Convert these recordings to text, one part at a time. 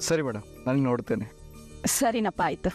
ಸರಿ ಮೇಡಮ್ ನಾನು ನೋಡ್ತೇನೆ. ಸರಿನಪ್ಪ ಆಯ್ತು.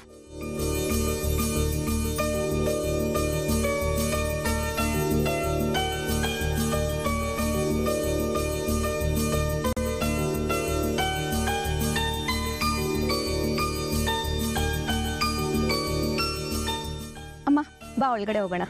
ಒಳಗಡೆ ಹೋಗೋಣ.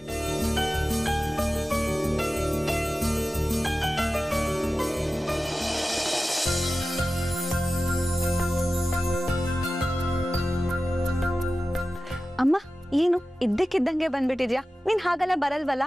ಅಮ್ಮ, ಏನು? ಇದ್ದಕ್ಕಿದ್ದಂಗೆ ಬಂದ್ಬಿಟ್ಟಿದ್ಯಾ? ನೀನ್ ಹಾಗೆಲ್ಲ ಬರಲ್ವಲ್ಲ?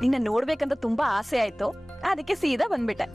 ನಿನ್ನ ನೋಡ್ಬೇಕಂತ ತುಂಬಾ ಆಸೆ ಆಯ್ತು. ಅದಕ್ಕೆ ಸೀದಾ ಬಂದ್ಬಿಟ್ಟೆ.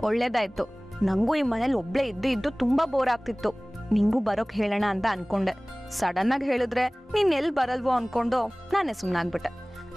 ಒಳ್ಳೇದಾಯ್ತು. ನಂಗೂ ಈ ಮನೇಲಿ ಒಬ್ಳೆ ಇದ್ದು ಇದ್ದು ತುಂಬಾ ಬೋರ್ ಆಗ್ತಿತ್ತು. ನಿಂಗೂ ಬರೋಕ್ ಹೇಳೋಣ ಅಂತ ಅನ್ಕೊಂಡೆ. ಸಡನ್ ಆಗಿ ಹೇಳಿದ್ರೆ ನೀನ್ ಎಲ್ಲಿ ಬರಲ್ವೋ ಅನ್ಕೊಂಡು ನಾನೇ ಸುಮ್ಮನಾಗ್ಬಿಟ್ಟೆ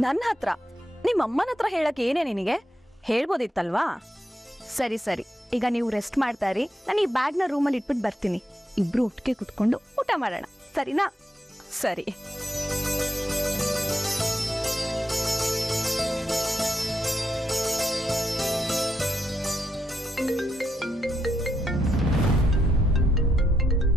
ನನ್ನ ಹತ್ರ ನಿಮ್ಮ ಅಮ್ಮನ ಹತ್ರ ಹೇಳಕ್ ಏನೇ ನಿನಗೆ? ಹೇಳ್ಬೋದಿತ್ತಲ್ವಾ? ಸರಿ ಸರಿ. ಈಗ ನೀವು ರೆಸ್ಟ್ ಮಾಡ್ತಾ ಇರಿ. ನಾನು ಈ ಬ್ಯಾಗ್ನ ರೂಮಲ್ಲಿ ಇಟ್ಬಿಟ್ಟು ಬರ್ತೀನಿ. ಇಬ್ರು ಒಟ್ಟಿಗೆ ಕುತ್ಕೊಂಡು ಊಟ ಮಾಡೋಣ. ಸರಿನಾ? ಸರಿ.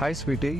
ಹಾಯ್ ಸ್ವೀಟಿ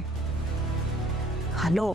ಹಲೋ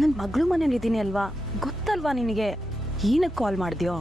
ನನ್ನ ಮಗಳು ಮನೇಲಿ ಇದ್ದೀನಿ ಅಲ್ವಾ? ಗೊತ್ತಲ್ವಾ ನಿನಗೆ? ಏನಕ್ಕೆ ಕಾಲ್ ಮಾಡಿದ್ಯೋ?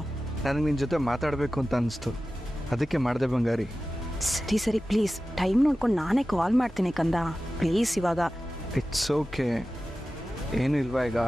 ನನಗೆ ನಿನ್ನ ಜೊತೆ ಮಾತಾಡಬೇಕು ಅಂತ ಅನಿಸ್ತು. ಅದಕ್ಕೆ ಮಾಡಿದೆ ಬಂಗಾರಿ. ಸರಿ ಸರಿ ಪ್ಲೀಸ್ ಟೈಮ್ ನೋಡ್ಕೊಂಡು ನಾನೇ ಕಾಲ್ ಮಾಡ್ತೀನಿ ಕಂದ. ಪ್ಲೀಸ್ ಇವಾಗ. ಇಟ್ಸ್ ಓಕೆ ಏನು ಇಲ್ವಾ ಈಗ?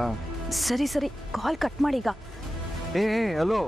ಸರಿ ಸರಿ. ಕಾಲ್ ಕಟ್ ಮಾಡಿ ಈಗ. ಏ ಹಲೋ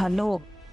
ಹಲೋ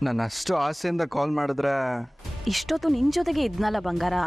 ನಾನು ಅಷ್ಟು ಆಸೆಯಿಂದ ಕಾಲ್ ಮಾಡಿದ್ರೆ ಇಷ್ಟೊತ್ತು ನಿನ್ನ ಜೊತೆಗೆ ಇದ್ನಲ್ಲ ಬಂಗಾರ.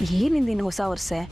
ಏನಿಂದಿನ ಹೊಸ ವರ್ಷೆ?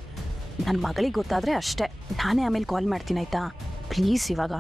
ನನ್ನ ಮಗಳಿಗೆ ಗೊತ್ತಾದರೆ ಅಷ್ಟೇ. ನಾನೇ ಆಮೇಲೆ ಕಾಲ್ ಮಾಡ್ತೀನಿ ಆಯ್ತಾ? ಪ್ಲೀಸ್ ಇವಾಗ.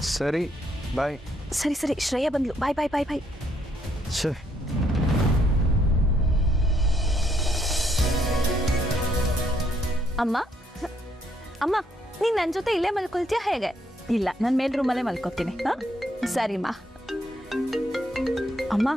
ಸರಿ ಬಾಯ್. ಸರಿ ಸರಿ. ಶ್ರೇಯ ಬಂದ್ಲು. ಬಾಯ್ ಬಾಯ್ ಬಾಯ್ ಬಾಯ್. ಅಮ್ಮ? ಅಮ್ಮ ನೀನು ನನ್ನ ಜೊತೆ ಇಲ್ಲೇ ಮಲ್ಕೊಳ್ತೀಯ ಹೇಗೆ? ಇಲ್ಲ ನಾನು ಮೇಲ್ ರೂಮಲ್ಲೇ ಮಲ್ಕೊತೀನಿ. ಹಾಂ? ಸರಿ ಅಮ್ಮ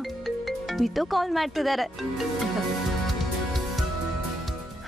ವಿತು ಕಾಲ್ ಮಾಡ್ತಿದ್ದಾರೆ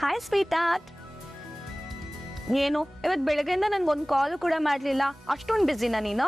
ಹಾಯ್ ಸ್ವೀಟ್ ಆರ್ಟ್ ಏನು? ಇವತ್ತು ಬೆಳಗ್ಗೆಯಿಂದ ಒಂದು ಕಾಲ್ ಕೂಡ ಮಾಡಲಿಲ್ಲ. ಅಷ್ಟೊಂದು ಬ್ಯುಸಿನಾ ನೀನು?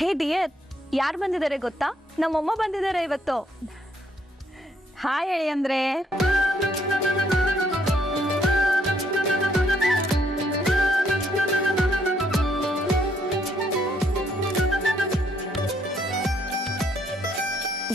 ಹೇ ಡಿಯರ್, ಯಾರು ಬಂದಿದ್ದಾರೆ ಗೊತ್ತಾ? ನಮ್ಮಮ್ಮ ಬಂದಿದ್ದಾರೆ ಇವತ್ತು. ಹಾಯ್ ಹೇಳಿ ಅಂದ್ರೆ.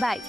ಬಾಯ್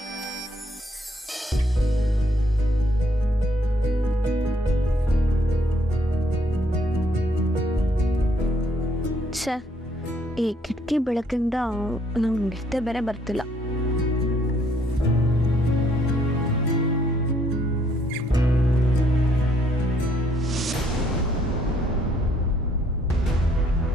ಈ ಕಿಟಕಿ ಬೆಳಕಿಂದ ನಂಗೆ ನಿದ್ದೆ ಬೇರೆ ಬರ್ತಿಲ್ಲ.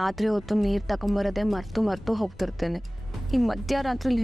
ರಾತ್ರಿ ಹೊತ್ತು ನೀರು ತಗೊಂಬರೋದೇ ಮರ್ತು ಮರ್ತು ಹೋಗ್ತಿರ್ತೇನೆ. ಈ ಮಧ್ಯರಾತ್ರಿ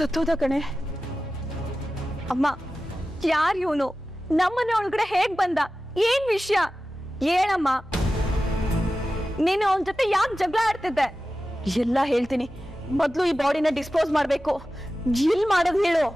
ಸತ್ತೋದ ಕಣೆ. ಅಮ್ಮ, ಯಾರು ಇವನು? ನಮ್ಮನೆ ಒಳಗಡೆ ಹೇಗ್ ಬಂದ? ಏನ್ ವಿಷಯ? ಏನಮ್ಮ? ನೀನು ಅವನ ಜೊತೆ ಯಾಕೆ ಜಗಳ ಆಡ್ತಿದ್ದೆ? ಎಲ್ಲ ಹೇಳ್ತೀನಿ. ಮೊದಲು ಈ ಬಾಡಿನ ಡಿಸ್ಪೋಸ್ ಮಾಡಬೇಕು. ಜಿಲ್ ಮಾಡೋದು ಹೇಳು.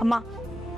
ಅಮ್ಮ,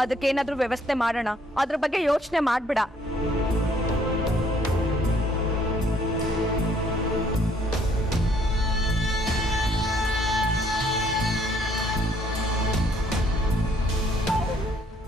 ಅದಕ್ಕೇನಾದ್ರೂ ವ್ಯವಸ್ಥೆ ಮಾಡೋಣ. ಅದ್ರ ಬಗ್ಗೆ ಯೋಚನೆ ಮಾಡ್ಬಿಡ.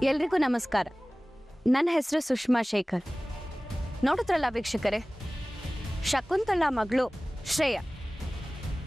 ಎಲ್ರಿಗೂ ನಮಸ್ಕಾರ. ನನ್ನ ಹೆಸರು ಸುಷ್ಮಾ ಶೇಖರ್. ನೋಡಿದ್ರಲ್ಲ ವೀಕ್ಷಕರೇ? ಶಕುಂತಲಾ ಮಗಳು ಶ್ರೇಯ.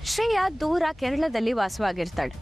ಶ್ರೇಯ ದೂರ ಕೇರಳದಲ್ಲಿ ವಾಸವಾಗಿರ್ತಾಳೆ.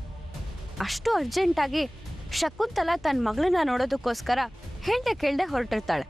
ಅಷ್ಟು ಅರ್ಜೆಂಟಾಗಿ ಶಕುಂತಲಾ ತನ್ನ ಮಗಳನ್ನ ನೋಡೋದಕ್ಕೋಸ್ಕರ ಹೇಳ್ದೆ ಕೇಳ್ದೆ ಹೊರಟಿರ್ತಾಳೆ.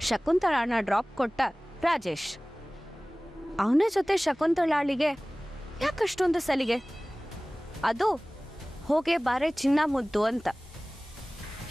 ಶಕುಂತಲಾನ ಡ್ರಾಪ್ ಕೊಟ್ಟ ರಾಜೇಶ್. ಅವನ ಜೊತೆ ಶಕುಂತಲಾಳಿಗೆ ಯಾಕಷ್ಟೊಂದು ಸಲಿಗೆ? ಅದು ಹೋಗೆ ಬಾರೆ ಚಿನ್ನ ಮುದ್ದು ಅಂತ.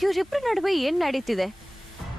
ಇವರಿಬ್ಬರ ನಡುವೆ ಏನ್ ನಡೀತಿದೆ?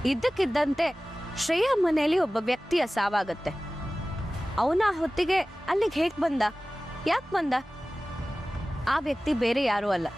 ಇದ್ದಕ್ಕಿದ್ದಂತೆ ಶ್ರೇಯಾ ಮನೆಯಲ್ಲಿ ಒಬ್ಬ ವ್ಯಕ್ತಿಯ ಸಾವಾಗತ್ತೆ. ಅವನ ಹೊತ್ತಿಗೆ ಅಲ್ಲಿಗೆ ಹೇಗ್ ಬಂದ? ಯಾಕೆ ಬಂದ? ಆ ವ್ಯಕ್ತಿ ಬೇರೆ ಯಾರೂ ಅಲ್ಲ.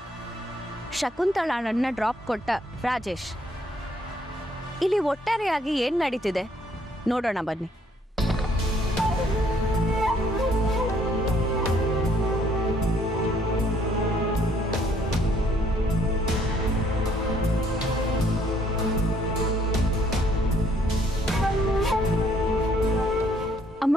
ಶಕುಂತಳಾಳನ್ನ ಡ್ರಾಪ್ ಕೊಟ್ಟ ರಾಜೇಶ್. ಇಲ್ಲಿ ಒಟ್ಟಾರೆಯಾಗಿ ಏನ್ ನಡೀತಿದೆ? ನೋಡೋಣ ಬನ್ನಿ.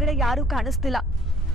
ಕೆಳಗಡೆ ಯಾರೂ ಕಾಣಿಸ್ತಿಲ್ಲ.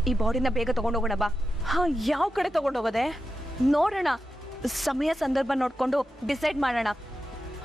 ಈ ಬಾಡಿನ ಬೇಗ ತಗೊಂಡೋಗೋಣ ಬಾ. ಹಾ, ಯಾವ ಕಡೆ ತಗೊಂಡೋಗೋದೆ? ನೋಡೋಣ. ಸಮಯ ಸಂದರ್ಭ ನೋಡ್ಕೊಂಡು ಡಿಸೈಡ್ ಮಾಡೋಣ.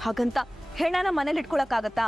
ಹಾಗಂತ ಹೆಣ್ಣನ ಮನೇಲಿ ಇಟ್ಕೊಳಕ್ಕಾಗತ್ತಾ?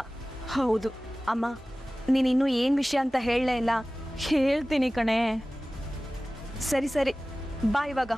ಹೌದು. ಅಮ್ಮ, ನೀನು ಇನ್ನೂ ಏನು ವಿಷಯ ಅಂತ ಹೇಳಲೇ ಇಲ್ಲ. ಹೇಳ್ತೀನಿ ಕಣೆ. ಸರಿ ಸರಿ. ಬಾ ಇವಾಗ.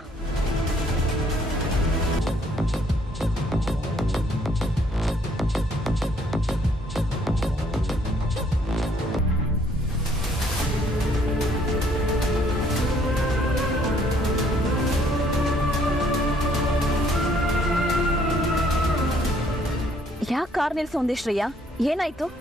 ಕಾರ್ ಒಂದೇ ಶ್ರೇಯ. ಏನಾಯ್ತು?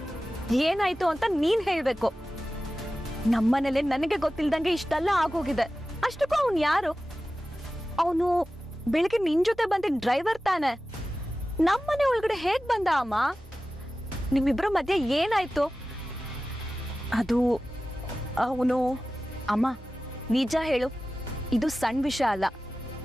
ಏನಾಯ್ತು ಅಂತ ನೀನ್ ಹೇಳ್ಬೇಕು. ನಮ್ಮನೇಲೆ ನನಗೆ ಗೊತ್ತಿಲ್ದಂಗೆ ಇಷ್ಟೆಲ್ಲ ಆಗೋಗಿದೆ. ಅಷ್ಟಕ್ಕೂ ಅವನ್ ಯಾರು? ಅವನು ಬೆಳಿಗ್ಗೆ ನಿನ್ ಜೊತೆ ಬಂದಿದ್ದ ಡ್ರೈವರ್ ತಾನೆ. ನಮ್ಮನೆ ಒಳಗಡೆ ಹೇಗ್ ಬಂದ ಅಮ್ಮ? ನಿಮ್ಮಿಬ್ರ ಮಧ್ಯೆ ಏನಾಯ್ತು? ಅದು ಅವನು, ಅಮ್ಮ, ನಿಜ ಹೇಳು. ಇದು ಸಣ್ಣ ವಿಷಯ ಅಲ್ಲ.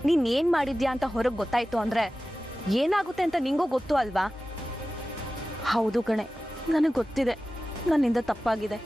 ನೀನ್ ಏನ್ ಮಾಡಿದ್ಯಾ ಅಂತ ಹೊರಗೆ ಗೊತ್ತಾಯ್ತು ಅಂದ್ರೆ ಏನಾಗುತ್ತೆ ಅಂತ ನಿಂಗೂ ಗೊತ್ತು ಅಲ್ವಾ? ಹೌದು ಕಣೆ. ನನಗೆ ಗೊತ್ತಿದೆ. ನನ್ನಿಂದ ತಪ್ಪಾಗಿದೆ.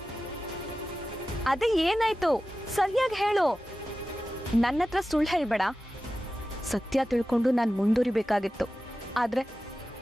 ಅದೇ ಏನಾಯ್ತು? ಸರಿಯಾಗಿ ಹೇಳು. ನನ್ನ ಹತ್ರ ಸುಳ್ಳು ಹೇಳ್ಬೇಡ. ಸತ್ಯ ತಿಳ್ಕೊಂಡು ನಾನು ಮುಂದುವರಿಬೇಕಾಗಿತ್ತು. ಆದ್ರೆ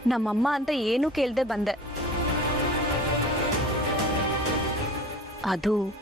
ನಮ್ಮಮ್ಮ ಅಂತ ಏನೂ ಕೇಳದೆ ಬಂದೆ. ಅದು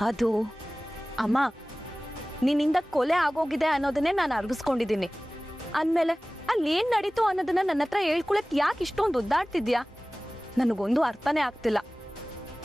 ಅದು, ಅಮ್ಮ, ನಿನ್ನಿಂದ ಕೊಲೆ ಆಗೋಗಿದೆ ಅನ್ನೋದನ್ನೇ ನಾನು ಅರ್ಗಿಸ್ಕೊಂಡಿದ್ದೀನಿ. ಅಂದಮೇಲೆ ಅಲ್ಲಿ ಏನ್ ನಡೀತು ಅನ್ನೋದನ್ನ ನನ್ನ ಹತ್ರ ಹೇಳ್ಕೊಳಕ್ ಯಾಕೆ ಇಷ್ಟೊಂದು ಒದ್ದಾಡ್ತಿದ್ಯಾ ನನಗೊಂದು ಅರ್ಥನೇ ಆಗ್ತಿಲ್ಲ.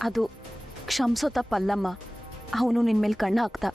ಅದು ಕ್ಷಮಿಸೋ ತಪ್ಪಲ್ಲಮ್ಮ. ಅವನು ನಿನ್ ಮೇಲೆ ಕಣ್ಣು ಹಾಕ್ತಾ.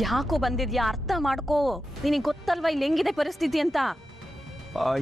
ಯಾಕೋ ಬಂದಿದ್ಯಾ? ಅರ್ಥ ಮಾಡ್ಕೋ. ನಿನಗೆ ಗೊತ್ತಲ್ವಾ ಇಲ್ಲಿ ಹೆಂಗಿದೆ ಪರಿಸ್ಥಿತಿ ಅಂತ?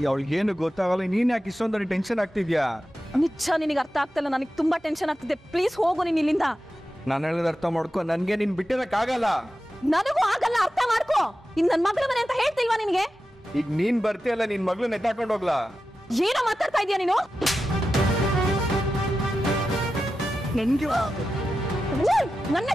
ಅವಳಿಗೇನು ಗೊತ್ತಾಗಲ್ಲ. ನೀನ್ ಯಾಕೆ ಇಷ್ಟೊಂದು ಟೆನ್ಷನ್ ಆಗ್ತಿದ್ಯಾ? ನಿಜ ನಿನಗೆ ಅರ್ಥ ಆಗ್ತಿಲ್ಲ. ನನಗೆ ತುಂಬಾ ಟೆನ್ಷನ್ ಆಗ್ತಿದೆ. ಪ್ಲೀಸ್ ಹೋಗು ನೀನ್ ಇಲ್ಲಿಂದ. ನಾನು ಹೇಳಿದ ಅರ್ಥ ಮಾಡ್ಕೊ. ನನ್ಗೆ ನೀನ್ ಬಿಟ್ಟಿರಕ್ಕಾಗಲ್ಲ ನನಗೂ ಆಗಲ್ಲ ಅರ್ಥ ಮಾಡ್ಕೋ. ಇನ್ ನನ್ ಮಗಳ ಮನೆ ಅಂತ ಹೇಳ್ತಿಲ್ವಾ ನಿನಗೆ? ಈಗ ನೀನ್ ಬರ್ತೀಯಲ್ಲ ನಿನ್ ಮಗಳು ನೆತ್ತಾಕೊಂಡು ಹೋಗ್ಲಾ? ಏನೋ ಮಾತಾಡ್ತಾ ಇದೀಯ ನೀನು? ನನ್ಗೆ ನನ್ನ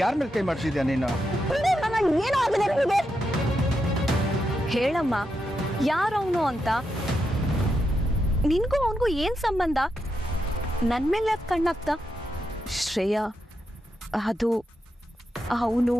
ಯಾರ ಮೇಲೆ ಕೈ ಮಾಡ್ತಿದ್ಯಾ ನೀನು? ಏನೋ ಆಗಿದೆ ನಿನಗೆ. ಹೇಳಮ್ಮ ಯಾರವನು ಅಂತ. ನಿನ್ಗೂ ಅವನಿಗೂ ಏನ್ ಸಂಬಂಧ? ನನ್ ಮೇಲೆ ಯಾಕೆ ಕಣ್ಣಾಗ್ತಾ? ಶ್ರೇಯ. ಅದು ಅವನು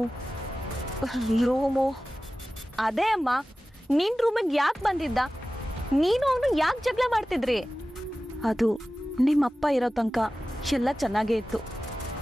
ರೂಮು. ಅದೇ ಅಮ್ಮ, ನಿನ್ ರೂಮಿಗೆ ಯಾಕೆ ಬಂದಿದ್ದ? ನೀನು ಅವನು ಯಾಕೆ ಜಗಳ ಮಾಡ್ತಿದ್ರಿ? ಅದು ನಿಮ್ಮಪ್ಪ ಇರೋ ತನಕ ಎಲ್ಲ ಚೆನ್ನಾಗೇ ಇತ್ತು.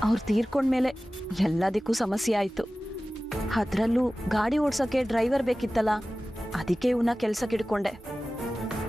ಅವ್ರು ತೀರ್ಕೊಂಡ್ಮೇಲೆ ಎಲ್ಲದಕ್ಕೂ ಸಮಸ್ಯೆ ಆಯಿತು. ಅದರಲ್ಲೂ ಗಾಡಿ ಓಡ್ಸೋಕ್ಕೆ ಡ್ರೈವರ್ ಬೇಕಿತ್ತಲ್ಲ, ಅದಕ್ಕೆ ಇವನ್ನ ಕೆಲ್ಸಕ್ಕೆ ಇಟ್ಕೊಂಡೆ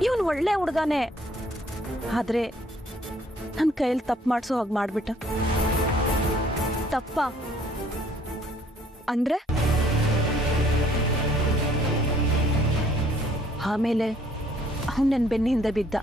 ಇವನು ಒಳ್ಳೆ ಹುಡುಗನೇ. ಆದರೆ ನನ್ನ ಕೈಯಲ್ಲಿ ತಪ್ಪು ಮಾಡಿಸೋ ಹಾಗೆ ಮಾಡ್ಬಿಟ್ಟ. ತಪ್ಪ. ಅಂದ್ರೆ? ಆಮೇಲೆ ಅವನ್ ನನ್ನ ಬೆನ್ನಿಂದ ಬಿದ್ದ.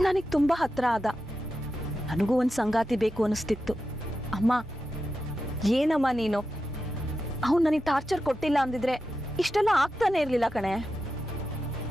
ನನಗೆ ತುಂಬ ಹತ್ರ ಆದ. ನನಗೂ ಒಂದು ಸಂಗಾತಿ ಬೇಕು ಅನಿಸ್ತಿತ್ತು. ಅಮ್ಮ, ಏನಮ್ಮ ನೀನು? ಅವ್ನು ನನಗೆ ಟಾರ್ಚರ್ ಕೊಟ್ಟಿಲ್ಲ ಅಂದಿದ್ರೆ ಇಷ್ಟೆಲ್ಲ ಆಗ್ತಾನೆ ಇರ್ಲಿಲ್ಲ ಕಣೆ.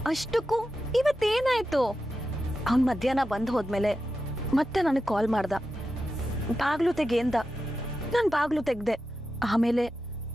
ಅಷ್ಟಕ್ಕೂ ಇವತ್ತೇನಾಯ್ತು? ಅವ್ನ್ ಮಧ್ಯಾಹ್ನ ಬಂದು ಹೋದ್ಮೇಲೆ ಮತ್ತೆ ನನಗೆ ಕಾಲ್ ಮಾಡ್ದ. ಬಾಗ್ಲು ತೆಗೆ ಅಂದ ನಾನು ಬಾಗ್ಲು ತೆಗ್ದೆ. ಆಮೇಲೆ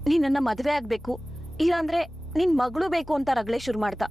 ನೀನ್ ನನ್ನ ಮದುವೆ ಆಗ್ಬೇಕು, ಇಲ್ಲಾಂದ್ರೆ ನಿನ್ ಮಗಳು ಬೇಕು ಅಂತ ರಗಳೆ ಶುರು ಮಾಡ್ತಾ.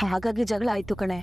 ಹಾಗಾಗಿ ಜಗಳ ಆಯ್ತು ಕಣೆ.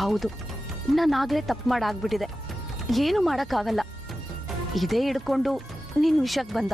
ಹೌದು ನಾನು ಆಗಲೇ ತಪ್ಪು ಮಾಡಾಗ್ಬಿಟ್ಟಿದೆ. ಏನು ಮಾಡೋಕ್ಕಾಗಲ್ಲ. ಇದೇ ಹಿಡ್ಕೊಂಡು ನಿನ್ನ ವಿಷಯಕ್ಕೆ ಬಂದ.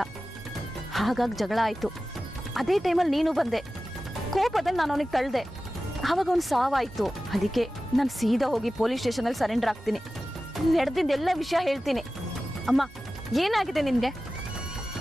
ಹಾಗಾಗಿ ಜಗಳ ಆಯ್ತು. ಅದೇ ಟೈಮಲ್ಲಿ ನೀನು ಬಂದೆ. ಕೋಪದಲ್ಲಿ ನಾನು ಅವನಿಗೆ ತಳ್ದೆ. ಆವಾಗ ಅವ್ನು ಸಾವಾಯ್ತು. ಅದಕ್ಕೆ ನಾನು ಸೀದಾ ಹೋಗಿ ಪೊಲೀಸ್ ಸ್ಟೇಷನಲ್ಲಿ ಸರೆಂಡರ್ ಆಗ್ತೀನಿ. ನಡೆದಿದ್ದೆಲ್ಲ ವಿಷಯ ಹೇಳ್ತೀನಿ. ಅಮ್ಮ, ಏನಾಗಿದೆ ನಿನ್ಗೆ?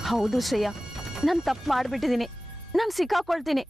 ಹೌದು ಶ್ರೇಯಾ, ನಾನು ತಪ್ಪು ಮಾಡಿಬಿಟ್ಟಿದ್ದೀನಿ. ನಾನು ಸಿಕ್ಕಾಕೊಳ್ತೀನಿ.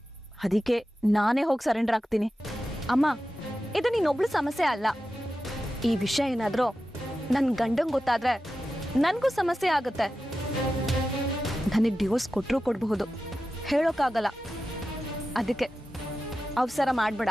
ಅದಕ್ಕೆ ನಾನೇ ಹೋಗಿ ಸರೆಂಡರ್ ಆಗ್ತೀನಿ. ಅಮ್ಮ, ಇದು ನೀನೊಬ್ಳು ಸಮಸ್ಯೆ ಅಲ್ಲ. ಈ ವಿಷಯ ಏನಾದರೂ ನನ್ನ ಗಂಡಂಗೆ ಗೊತ್ತಾದ್ರೆ ನನಗೂ ಸಮಸ್ಯೆ ಆಗುತ್ತೆ. ನನಗೆ ಡಿವೋರ್ಸ್ ಕೊಟ್ಟರೂ ಕೊಡಬಹುದು. ಹೇಳೋಕ್ಕಾಗಲ್ಲ ಅದಕ್ಕೆ ಅವಸರ ಮಾಡಬೇಡ.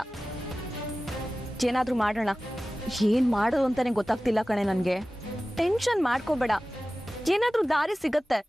ಏನಾದರೂ ಮಾಡೋಣ. ಏನು ಮಾಡೋದು ಅಂತಲೇ ಗೊತ್ತಾಗ್ತಿಲ್ಲ ಕಣೆ ನನಗೆ. ಟೆನ್ಷನ್ ಮಾಡ್ಕೋಬೇಡ. ಏನಾದ್ರೂ ದಾರಿ ಸಿಗತ್ತೆ.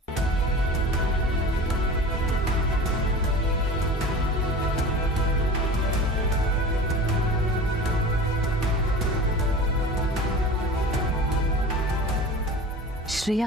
ಶ್ರೇಯಾ,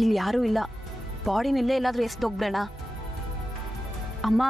ಇಲ್ಲಿ ಯಾರೂ ಇಲ್ಲ. ಬಾಡಿನಲ್ಲೇ ಎಲ್ಲಾದ್ರೂ ಎಸ್ದೋಗ್ಬೇಡ ಅಮ್ಮ,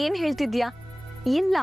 ಏನ್ ಹೇಳ್ತಿದ್ಯಾ? ಇಲ್ಲ.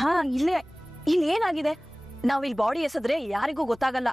ಹಾ, ಇಲ್ಲೇ, ಇಲ್ಲಿ ಏನಾಗಿದೆ? ನಾವ್ ಇಲ್ಲಿ ಬಾಡಿ ಎಸೆದ್ರೆ ಯಾರಿಗೂ ಗೊತ್ತಾಗಲ್ಲ.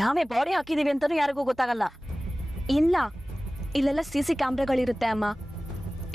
ನಾವೇ ಬಾಡಿ ಹಾಕಿದೀವಿ ಅಂತಾನೂ ಯಾರಿಗೂ ಗೊತ್ತಾಗಲ್ಲ. ಇಲ್ಲ, ಇಲ್ಲೆಲ್ಲ ಸಿ ಸಿ ಕ್ಯಾಮ್ರಾಗಳಿರುತ್ತೆ ಅಮ್ಮ.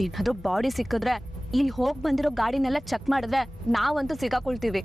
ಏನಾದ್ರೂ ಬಾಡಿ ಸಿಕ್ಕಿದ್ರೆ ಇಲ್ಲಿ ಹೋಗಿ ಬಂದಿರೋ ಗಾಡಿನೆಲ್ಲ ಚೆಕ್ ಮಾಡಿದ್ರೆ ನಾವಂತೂ ಸಿಗಾಕೊಳ್ತೀವಿ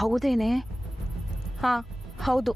ಹೌದೇನೆ? ಹಾ, ಹೌದು.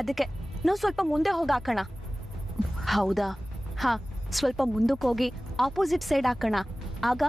ಅದಕ್ಕೆ ನಾವು ಸ್ವಲ್ಪ ಮುಂದೆ ಹೋಗಿ ಹಾಕೋಣ. ಹೌದಾ? ಹಾ, ಸ್ವಲ್ಪ ಮುಂದಕ್ಕೆ ಹೋಗಿ ಆಪೋಸಿಟ್ ಸೈಡ್ ಹಾಕೋಣ. ಆಗ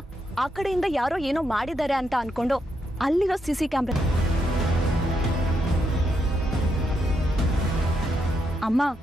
ಆ ಕಡೆಯಿಂದ ಯಾರೋ ಏನೋ ಮಾಡಿದ್ದಾರೆ ಅಂತ ಅನ್ಕೊಂಡು ಅಲ್ಲಿರೋ ಸಿ ಸಿ ಕ್ಯಾಮ್ರಾ ಅಮ್ಮ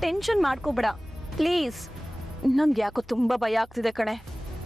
ಟೆನ್ಷನ್ ಮಾಡ್ಕೋಬೇಡ. ಪ್ಲೀಸ್ ನಂಗೆ ಯಾಕೋ ತುಂಬಾ ಭಯ ಆಗ್ತಿದೆ ಕಣೆ.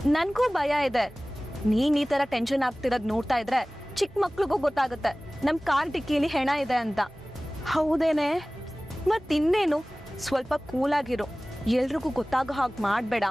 ನನಗೂ ಭಯ ಇದೆ. ನೀನ್ ಈ ತರ ಟೆನ್ಷನ್ ಆಗ್ತಿರೋದ್ ನೋಡ್ತಾ ಇದ್ರೆ ಚಿಕ್ಕ ಮಕ್ಳಿಗೂ ಗೊತ್ತಾಗುತ್ತೆ. ನಮ್ ಕಾರ್ ಡಿಕ್ಕಿಲಿ ಹೆಣ ಇದೆ ಅಂತ. ಹೌದೇನೆ? ಮತ್ತಿನ್ನೇನು ಸ್ವಲ್ಪ ಕೂಲಾಗಿರು ಎಲ್ರಿಗೂ ಗೊತ್ತಾಗೋ ಹಾಗೆ ಮಾಡಬೇಡ.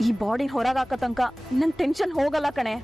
ಈ ಬಾಡಿ ಹೊರಗೆ ಹಾಕೋ ತನಕ ನಂಗೆ ಟೆನ್ಷನ್ ಹೋಗಲ್ಲ ಕಣೆ.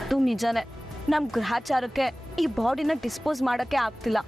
ಅದು ನಿಜನೇ. ನಮ್ಮ ಗ್ರಹಾಚಾರಕ್ಕೆ ಈ ಬಾಡಿನ ಡಿಸ್ಪೋಸ್ ಮಾಡೋಕ್ಕೆ ಆಗ್ತಿಲ್ಲ.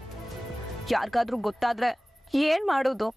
ಯಾರಿಗಾದ್ರೂ ಗೊತ್ತಾದ್ರೆ ಏನು ಮಾಡೋದು?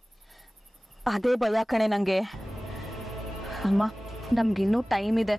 ಅದೇ ಭಯ ಕಣೆ ನನಗೆ ಅಮ್ಮ, ನಮ್ಗಿನ್ನೂ ಟೈಮ್ ಇದೆ.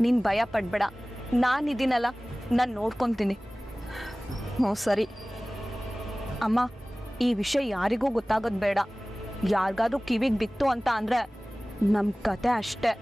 ನೀನು ಭಯ ಪಡ್ಬೇಡ. ನಾನಿದ್ದೀನಲ್ಲ ನಾನು ನೋಡ್ಕೊತೀನಿ. ಹ್ಞೂ ಸರಿ. ಅಮ್ಮ, ಈ ವಿಷಯ ಯಾರಿಗೂ ಗೊತ್ತಾಗೋದು ಬೇಡ. ಯಾರಿಗಾದ್ರೂ ಕಿವಿಗೆ ಬಿತ್ತು ಅಂತ ಅಂದ್ರೆ ನಮ್ಮ ಕತೆ ಅಷ್ಟೇ.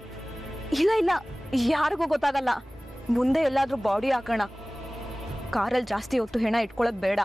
ಇಲ್ಲ ಇಲ್ಲ, ಯಾರಿಗೂ ಗೊತ್ತಾಗಲ್ಲ. ಮುಂದೆ ಎಲ್ಲಾದರೂ ಬಾಡಿ ಹಾಕೋಣ. ಕಾರಲ್ಲಿ ಜಾಸ್ತಿ ಹೊತ್ತು ಹೆಣ ಇಟ್ಕೊಳ್ಳೋದು ಬೇಡ.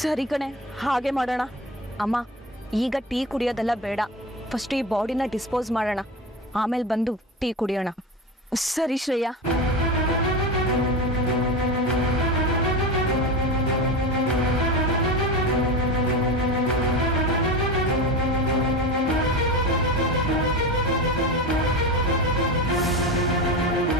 ಸರಿ ಕಣೆ, ಹಾಗೆ ಮಾಡೋಣ. ಅಮ್ಮ, ಈಗ ಟೀ ಕುಡಿಯೋದೆಲ್ಲ ಬೇಡ. ಫಸ್ಟ್ ಈ ಬಾಡಿನ ಡಿಸ್ಪೋಸ್ ಮಾಡೋಣ. ಆಮೇಲೆ ಬಂದು ಟೀ ಕುಡಿಯೋಣ. ಸರಿ ಶ್ರೇಯಾ.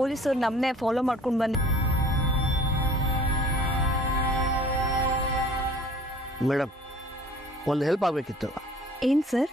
ಪೊಲೀಸರು ನಮ್ಮನ್ನೇ ಫಾಲೋ ಮಾಡ್ಕೊಂಡು ಬಂದು ಮೇಡಮ್ ಒಂದು ಹೆಲ್ಪ್ ಆಗಬೇಕಿತ್ತು. ಏನು ಸರ್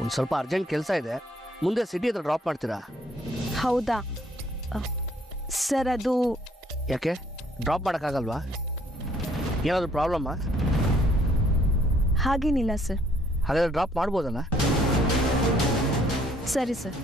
ಒಂದು ಸ್ವಲ್ಪ ಅರ್ಜೆಂಟ್ ಕೆಲಸ ಇದೆ. ಮುಂದೆ ಸಿಟಿ ಹತ್ರ ಡ್ರಾಪ್ ಮಾಡ್ತೀರಾ? ಹೌದಾ? ಸರ್ ಅದು ಯಾಕೆ? ಡ್ರಾಪ್ ಮಾಡೋಕ್ಕಾಗಲ್ವಾ? ಏನಾದರೂ ಪ್ರಾಬ್ಲಮ್ಮಾ ಹಾಗೇನಿಲ್ಲ ಸರ್ ಹಾಗಾದ್ರೆ ಡ್ರಾಪ್ ಮಾಡ್ಬೋದಲ್ಲ? ಸರಿ ಸರ್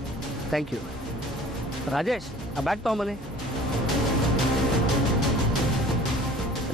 ಥ್ಯಾಂಕ್ ಯು ರಾಜೇಶ್ ಆ ಬ್ಯಾಗ್ ತೊಗೊಂಬನ್ನಿ.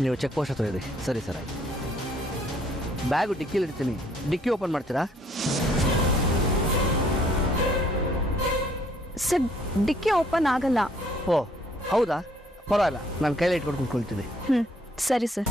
ನೀವು ಚೆಕ್ ಪೋಸ್ಟ್ ಹತ್ತಿರ ಇದೆ ಸರಿ ಸರ್ ಆಯ್ತು. ಬ್ಯಾಗು ಡಿಕ್ಕಿಲಿ ಇಡ್ತೀನಿ. ಡಿಕ್ಕಿ ಓಪನ್ ಮಾಡ್ತೀರಾ? ಸರ್ ಡಿಕ್ಕಿ ಓಪನ್ ಆಗಲ್ಲ. ಓ ಹೌದಾ? ಪರವಾಗಿಲ್ಲ. ನಾನು ಕೈಲಿ ಇಟ್ಕೊಂಡು ಕುತ್ಕೊಳ್ತೀನಿ. ಹ್ಞೂ ಸರಿ ಸರ್.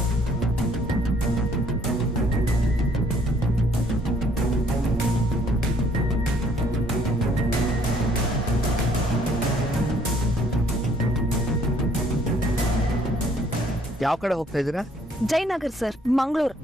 ಯಾವ ಕಡೆ ಹೋಗ್ತಾ ಇದ್ದೀರಾ? ಜಯನಗರ್ ಸರ್ ಮಂಗಳೂರು.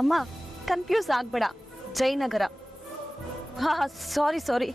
ಅಮ್ಮ ಕನ್ಫ್ಯೂಸ್ ಆಗ್ಬೇಡ. ಜಯನಗರ. ಹಾ ಸಾರಿ ಸಾರಿ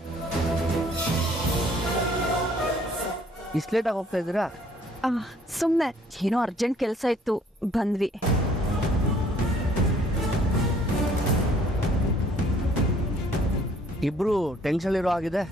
ಇಷ್ಟು ಲೇಟಾಗಿ ಹೋಗ್ತಾ ಇದ್ದೀರಾ? ಸುಮ್ಮನೆ ಏನೋ ಅರ್ಜೆಂಟ್ ಕೆಲಸ ಇತ್ತು ಬಂದ್ವಿ. ಇಬ್ರು ಟೆನ್ಷನ್ ಇರೋ ಆಗಿದೆ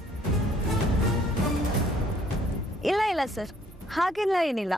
ಇಲ್ಲ, ಸರ್. ಹಾಗೆಲ್ಲ ಏನಿಲ್ಲ.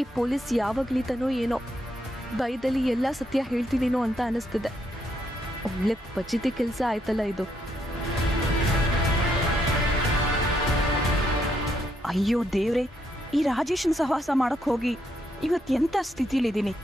ಈ ಪೊಲೀಸ್ ಯಾವಾಗ್ಲಿತನೋ ಏನೋ ಭಯದಲ್ಲಿ ಎಲ್ಲ ಸತ್ಯ ಹೇಳ್ತೀನೇನೋ ಅಂತ ಅನಿಸ್ತಿದೆ. ಒಳ್ಳೆ ಪಚಿತಿ ಕೆಲಸ ಆಯ್ತಲ್ಲ ಇದು. ಅಯ್ಯೋ ದೇವ್ರೆ, ಈ ರಾಜೇಶನ್ ಸಹವಾಸ ಮಾಡಕ್ ಹೋಗಿ ಇವತ್ತು ಎಂಥ ಸ್ಥಿತಿಲಿದ್ದೀನಿ?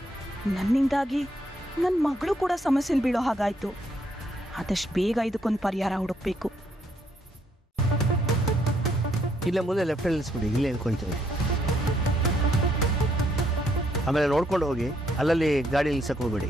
ನನ್ನಿಂದಾಗಿ ನನ್ನ ಮಗಳು ಕೂಡ ಸಮಸ್ಯೆಲಿ ಬೀಳೋ ಹಾಗಾಯ್ತು. ಆದಷ್ಟು ಬೇಗ ಇದಕ್ಕೊಂದು ಪರಿಹಾರ ಹುಡುಕ್ಬೇಕು. ಇಲ್ಲೇ ಮುಂದೆ ಲೆಫ್ಟಲ್ಲಿ ನಿಲ್ಲಿಸ್ಬಿಡಿ ಇಲ್ಲೇ ನಿಂತ್ಕೊಂತೀವಿ ಆಮೇಲೆ ನೋಡ್ಕೊಂಡು ಹೋಗಿ ಅಲ್ಲಲ್ಲಿ ಗಾಡಿ ನಿಲ್ಸಕ್ಕೆ ಹೋಗ್ಬೇಡಿ.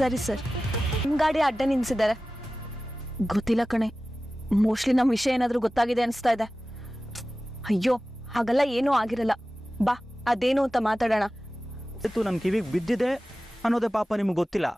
ಸರಿ ಸರ್. ನಿಮ್ಮ ಗಾಡಿ ಅಡ್ಡ ನಿಲ್ಸಿದ್ದಾರೆ. ಗೊತ್ತಿಲ್ಲ ಕಣೆ. ಮೋಸ್ಟ್ಲಿ ನಮ್ಮ ವಿಷಯ ಏನಾದರೂ ಗೊತ್ತಾಗಿದೆ ಅನಿಸ್ತಾ ಇದೆ. ಅಯ್ಯೋ ಹಾಗೆಲ್ಲ ಏನೂ ಆಗಿರಲ್ಲ. ಬಾ ಅದೇನು ಅಂತ ಮಾತಾಡೋಣ. ಇತ್ತು ನನ್ನ ಕಿವಿಗೆ ಬಿದ್ದಿದೆ ಅನ್ನೋದೇ ಪಾಪ ನಿಮ್ಗೆ ಗೊತ್ತಿಲ್ಲ.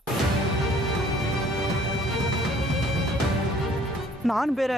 ನಾನು ಬೇರೆ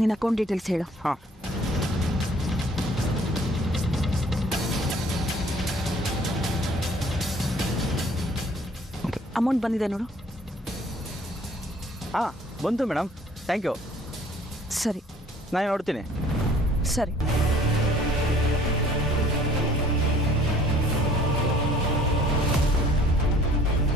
ನಿನ್ನ ಅಕೌಂಟ್ ಡೀಟೇಲ್ಸ್ ಹೇಳು. ಹಾಂ. ಅಮೌಂಟ್ ಬಂದಿದೆ ನೋಡು. ಹಾಂ ಬಂತು ಮೇಡಮ್. ಥ್ಯಾಂಕ್ ಯು ಸರಿ. ನಾನು ನೋಡ್ತೀನಿ. ಸರಿ.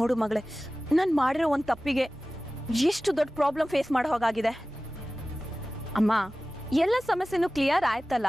ನೋಡು ಮಗಳೇ, ನಾನು ಮಾಡಿರೋ ಒಂದು ತಪ್ಪಿಗೆ ಎಷ್ಟು ದೊಡ್ಡ ಪ್ರಾಬ್ಲಮ್ ಫೇಸ್ ಮಾಡೋ ಹಾಗಾಗಿದೆ. ಅಮ್ಮ, ಎಲ್ಲ ಸಮಸ್ಯೆನೂ ಕ್ಲಿಯರ್ ಆಯ್ತಲ್ಲ?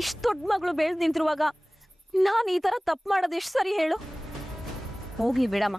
ಇಷ್ಟು ದೊಡ್ಡ ಮಗಳು ಬೆಳೆದು ನಿಂತಿರುವಾಗ ನಾನು ಈ ಥರ ತಪ್ಪು ಮಾಡೋದು ಎಷ್ಟು ಸರಿ ಹೇಳು? ಹೋಗಿ ಬಿಡಮ್ಮ.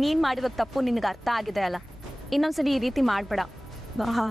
ನೀನು ಮಾಡಿರೋ ತಪ್ಪು ನಿನಗೆ ಅರ್ಥ ಆಗಿದೆ ಅಲ್ಲ? ಇನ್ನೊಂದ್ಸರಿ ಈ ರೀತಿ ಮಾಡಬೇಡ.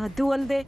ಅದು ಅಲ್ಲದೆ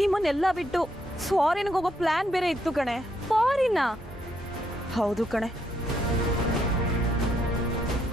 ನಿಮ್ಮನ್ನೆಲ್ಲ ಬಿಟ್ಟು ಫಾರಿನ್ಗೆ ಹೋಗೋ ಪ್ಲ್ಯಾನ್ ಬೇರೆ ಇತ್ತು ಕಣೆ. ಫಾರಿನಾ ಹೌದು ಕಣೆ.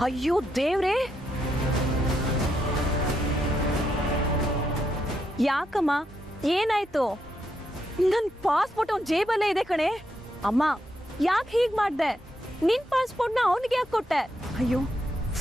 ಅಯ್ಯೋ, ದೇವ್ರೆ! ಯಾಕಮ್ಮ? ಏನಾಯ್ತು? ನನ್ ಪಾಸ್ಪೋರ್ಟ್ ಅವ್ನ ಜೇಬಲ್ಲೇ ಇದೆ ಕಣೆ. ಅಮ್ಮ, ಯಾಕೆ ಹೀಗ್ ಮಾಡ್ದೆ? ನಿನ್ ಪಾಸ್ಪೋರ್ಟ್ನ ಅವನಿಗೆ ಯಾಕೆ ಕೊಟ್ಟೆ? ಅಯ್ಯೋ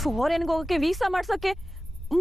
ಫಾರಿನ್ಗೆ ಹೋಗಕ್ಕೆ ವೀಸಾ ಮಾಡ್ಸಕ್ಕೆ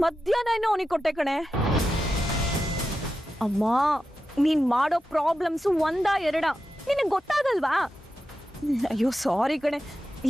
ಮಧ್ಯಾಹ್ನ ಏನೋ ಅವನಿಗೆ ಕೊಟ್ಟೆ ಕಣೆ. ಅಮ್ಮ, ನೀನ್ ಮಾಡೋ ಪ್ರಾಬ್ಲಮ್ಸು ಒಂದ ಎರಡ? ನಿನಗೆ ಗೊತ್ತಾಗಲ್ವಾ? ಅಯ್ಯೋ ಸಾರಿ ಕಣೆ.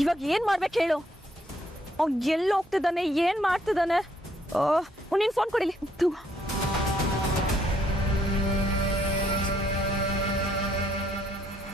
ಇವಾಗ ಏನ್ ಮಾಡ್ಬೇಕು ಹೇಳು? ಅವ್ನು ಎಲ್ಲಿ ಹೋಗ್ತಿದ್ದಾನೆ? ಏನ್ ಮಾಡ್ತಿದ್ದಾನೆ? ನಿನ್ ಫೋನ್ ಕೊಡಿಲಿ.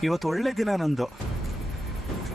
ಇವತ್ತು ಒಳ್ಳೆ ದಿನ ನಂದು.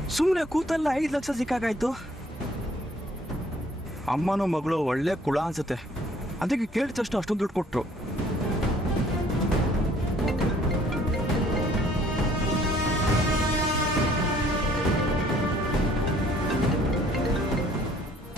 ಸುಮ್ಮನೆ ಕೂತಲ್ಲ ಐದು ಲಕ್ಷ ಸಿಕ್ಕಾಗಾಯ್ತು. ಅಮ್ಮನೂ ಮಗಳು ಒಳ್ಳೆ ಕುಳ ಅನ್ಸುತ್ತೆ. ಅದಕ್ಕೆ ಕೇಳ್ತಷ್ಟು ಅಷ್ಟೊಂದು ದುಡ್ಡು ಕೊಟ್ರು.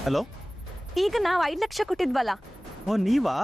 ಹಲೋ? ಈಗ ನಾವು ಐದು ಲಕ್ಷ ಕೊಟ್ಟಿದ್ವಲ್ಲ. ಓ ನೀವಾ?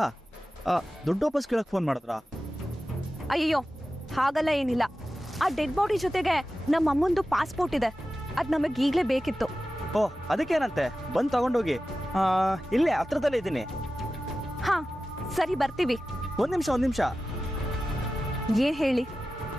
ಆ, ದುಡ್ಡು ವಾಪಸ್ ಕೇಳಕ್ ಫೋನ್ ಮಾಡಿದ್ರಾ? ಅಯ್ಯೋ ಹಾಗಲ್ಲ ಏನಿಲ್ಲ. ಆ ಡೆಡ್ ಬಾಡಿ ಜೊತೆಗೆ ನಮ್ಮ ಅಮ್ಮಂದು ಪಾಸ್ಪೋರ್ಟ್ ಇದೆ. ಅದು ನಮಗೆ ಈಗಲೇ ಬೇಕಿತ್ತು. ಓ ಅದಕ್ಕೇನಂತೆ? ಬಂದು ತಗೊಂಡೋಗಿ. ಆ, ಇಲ್ಲೇ ಹತ್ರದಲ್ಲೇ ಇದ್ದೀನಿ. ಹಾ ಸರಿ ಬರ್ತೀವಿ. ಒಂದು ನಿಮಿಷ ಒಂದು ನಿಮಿಷ. ಏನ್ ಹೇಳಿ.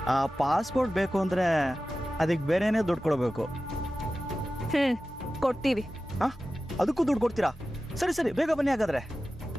ಆ ಪಾಸ್ಪೋರ್ಟ್ ಬೇಕು ಅಂದರೆ ಅದಕ್ಕೆ ಬೇರೆನೇ ದುಡ್ಡು ಕೊಡಬೇಕು. ಹ್ಮ್ ಕೊಡ್ತೀವಿ. ಹಾಂ ಅದಕ್ಕೂ ದುಡ್ಡು ಕೊಡ್ತೀರಾ? ಸರಿ ಸರಿ ಬೇಗ ಬನ್ನಿ ಹಾಗಾದ್ರೆ.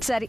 ಸರಿ.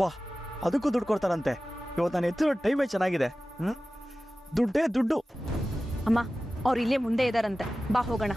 ಬಾ ಅದಕ್ಕೂ ದುಡ್ಡು ಕೊಡ್ತಾರಂತೆ. ಇವತ್ತು ನಾನು ಎತ್ತಿರೋ ಟೈಮೇ ಚೆನ್ನಾಗಿದೆ. ದುಡ್ಡೇ ದುಡ್ಡು. ಅಮ್ಮ ಅವ್ರು ಇಲ್ಲೇ ಮುಂದೆ ಇದ್ದಾರಂತೆ ಬಾ ಹೋಗೋಣ.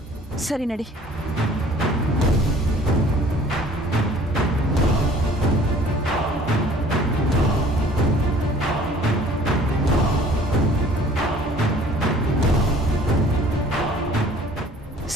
ಸರಿ ನಡಿ.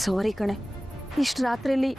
ಸಾರಿ ಕಣೆ. ಇಷ್ಟು ರಾತ್ರಿಯಲ್ಲಿ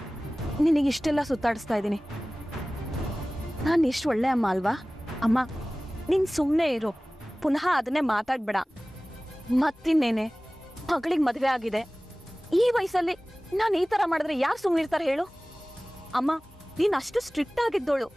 ನಿನಗೆ ಇಷ್ಟೆಲ್ಲ ಸುತ್ತಾಡಿಸ್ತಾ ಇದ್ದೀನಿ. ನಾನು ಇಷ್ಟು ಒಳ್ಳೆ ಅಮ್ಮ ಅಲ್ವಾ? ಅಮ್ಮ, ನೀನು ಸುಮ್ಮನೆ ಇರು. ಪುನಃ ಅದನ್ನೇ ಮಾತಾಡ್ಬೇಡ. ಮತ್ತಿನ್ನೇನೆ, ಮಗಳಿಗೆ ಮದುವೆ ಆಗಿದೆ. ಈ ವಯಸ್ಸಲ್ಲಿ ನಾನು ಈ ಥರ ಮಾಡಿದ್ರೆ ಯಾರು ಸುಮ್ಮನಿರ್ತಾರೆ ಹೇಳು? ಅಮ್ಮ, ನೀನು ಅಷ್ಟು ಸ್ಟ್ರಿಕ್ಟ್ ಆಗಿದ್ದೋಳು.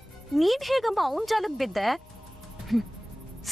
ನೀನು ಹೇಗಮ್ಮ ಅವನ ಜಾಲಕ್ಕೆ ಬಿದ್ದೆ?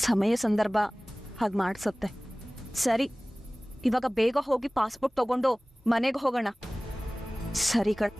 ಸಮಯ ಸಂದರ್ಭ ಹಾಗೆ ಮಾಡಿಸುತ್ತೆ. ಸರಿ, ಇವಾಗ ಬೇಗ ಹೋಗಿ ಪಾಸ್ಪೋರ್ಟ್ ತಗೊಂಡು ಮನೆಗೆ ಹೋಗೋಣ. ಸರಿ ಕಣ್.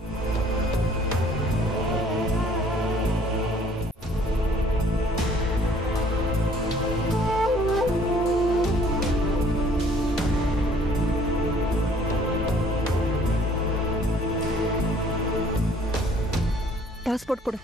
ಪಾಸ್ಪೋರ್ಟ್ ಕೊಡು.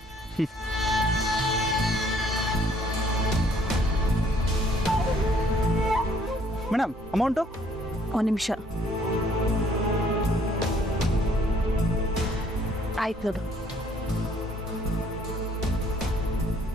ಮೇಡಮ್ ಅಮೌಂಟು ಒಂದು ನಿಮಿಷ. ಆಯ್ತು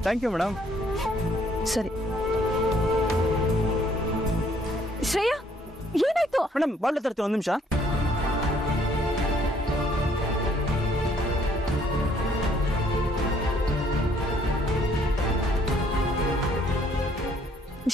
ಥ್ಯಾಂಕ್ ಯು ಮೇಡಮ್ ಸರಿ. ಶ್ರೇಯಾ ಏನಾಯ್ತು? ಮೇಡಮ್ ಬಾಟ್ಲು ತರ್ತೀವಿ ಒಂದು ನಿಮಿಷ.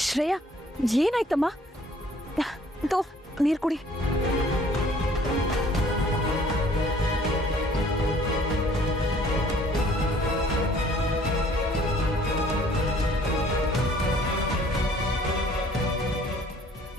ಶ್ರೇಯಾ ಏನಾಯ್ತಮ್ಮ? ನೀರು ಕುಡಿ.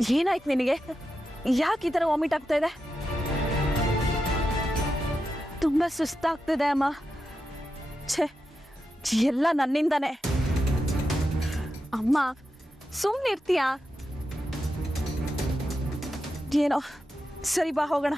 ಏನಾಯ್ತು ನಿನಗೆ? ಯಾಕೆ ಈ ಥರ ವಾಮಿಟ್ ಆಗ್ತಾ ಇದೆ? ತುಂಬ ಸುಸ್ತಾಗ್ತಿದೆ ಅಮ್ಮ. ಛೇ, ಎಲ್ಲ ನನ್ನಿಂದಾನೆ. ಅಮ್ಮ ಸುಮ್ಮನೆ ಇರ್ತೀಯಾ? ಏನೋ, ಸರಿ ಬಾ, ಹೋಗೋಣ.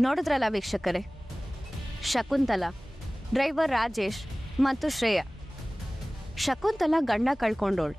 ನೋಡಿದ್ರಲ್ಲ ವೀಕ್ಷಕರೇ? ಶಕುಂತಲಾ, ಡ್ರೈವರ್ ರಾಜೇಶ್ ಮತ್ತು ಶ್ರೇಯ. ಶಕುಂತಲ ಗಂಡ ಕಳ್ಕೊಂಡೋಳು.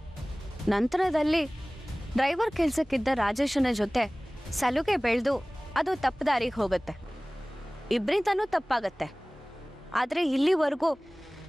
ನಂತರದಲ್ಲಿ ಡ್ರೈವರ್ ಕೆಲಸಕ್ಕಿದ್ದ ರಾಜೇಶನ ಜೊತೆ ಸಲುಗೆ ಬೆಳೆದು ಅದು ತಪ್ಪದಾರಿಗೆ ಹೋಗುತ್ತೆ. ಇಬ್ಬರಿಂದನೂ ತಪ್ಪಾಗತ್ತೆ. ಆದರೆ ಇಲ್ಲಿವರೆಗೂ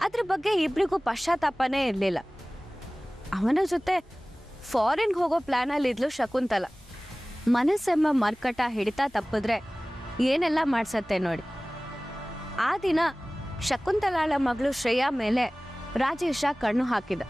ಅದ್ರ ಬಗ್ಗೆ ಇಬ್ಬರಿಗೂ ಪಶ್ಚಾತ್ತಾಪನೇ ಇರಲಿಲ್ಲ. ಅವನ ಜೊತೆ ಫಾರಿನ್ಗೆ ಹೋಗೋ ಪ್ಲ್ಯಾನಲ್ಲಿದ್ಲು ಶಕುಂತಲ. ಮನಸ್ಸೆಂಬ ಮರ್ಕಟ ಹಿಡಿತಾ ತಪ್ಪಿದ್ರೆ ಏನೆಲ್ಲ ಮಾಡ್ಸತ್ತೆ ನೋಡಿ. ಆ ದಿನ ಶಕುಂತಲಾಳ ಮಗಳು ಶ್ರೇಯಾ ಮೇಲೆ ರಾಜೇಶ ಕಣ್ಣು ಹಾಕಿದ.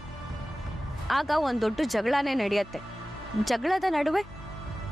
ಆಗ ಒಂದು ದೊಡ್ಡ ಜಗಳನೇ ನಡೆಯುತ್ತೆ. ಜಗಳದ ನಡುವೆ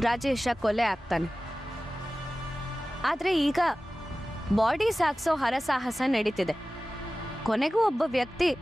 ರಾಜೇಶ ಕೊಲೆ ಆಗ್ತಾನೆ. ಆದರೆ ಈಗ ಬಾಡಿ ಸಾಗಿಸೋ ಹರಸಾಹಸ ನಡೀತಿದೆ. ಕೊನೆಗೂ ಒಬ್ಬ ವ್ಯಕ್ತಿ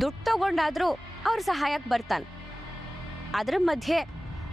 ದುಡ್ಡು ತಗೊಂಡಾದ್ರೂ ಅವ್ರ ಸಹಾಯಕ್ಕೆ ಬರ್ತಾನೆ. ಅದರ ಮಧ್ಯೆ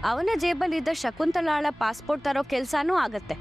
ಅವನ ಜೇಬಲ್ಲಿದ್ದ ಶಕುಂತಲಾಳ ಪಾಸ್ಪೋರ್ಟ್ ತರೋ ಕೆಲಸನೂ ಆಗತ್ತೆ.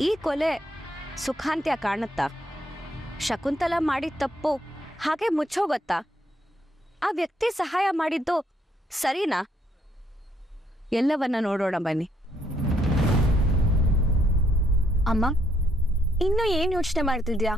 ಈ ಕೊಲೆ ಸುಖಾಂತ್ಯ ಕಾಣುತ್ತಾ? ಶಕುಂತಲಾ ಮಾಡಿದ ತಪ್ಪು ಹಾಗೆ ಮುಚ್ಚೋಗತ್ತಾ ಆ ವ್ಯಕ್ತಿ ಸಹಾಯ ಮಾಡಿದ್ದು ಸರಿನಾ? ಎಲ್ಲವನ್ನ ನೋಡೋಣ ಬನ್ನಿ. ಅಮ್ಮ, ಇನ್ನು ಏನು ಯೋಚನೆ ಮಾಡ್ತಿದ್ಯಾ?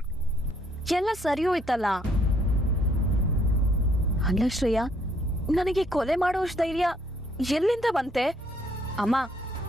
ಎಲ್ಲ ಸರಿ ಹೋಯ್ತಲ್ಲ? ಅಲ್ಲ ಶ್ರೇಯಾ, ನನಗೆ ಕೊಲೆ ಮಾಡೋಷ್ಟು ಧೈರ್ಯ ಎಲ್ಲಿಂದ ಬಂತೆ? ಅಮ್ಮ,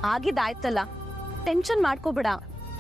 ಆಗಿದ್ದಾಯ್ತಲ್ಲ. ಟೆನ್ಷನ್ ಮಾಡ್ಕೋಬೇಡ.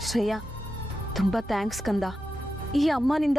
ಶ್ರೇಯ, ತುಂಬಾ ಥ್ಯಾಂಕ್ಸ್ ಕಂದ. ಈ ಅಮ್ಮನಿಂದ